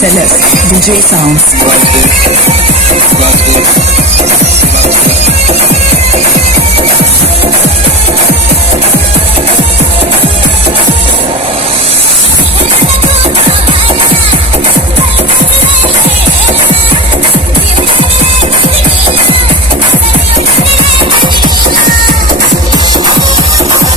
Select DJ Sounds.